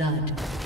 Blood.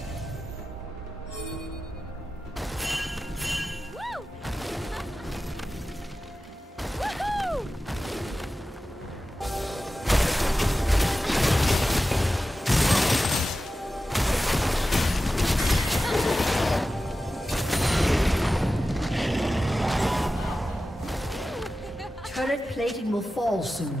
Will fall soon.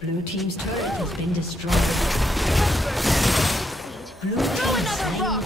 Blue team's turret has been destroyed. Blue Throw another rock!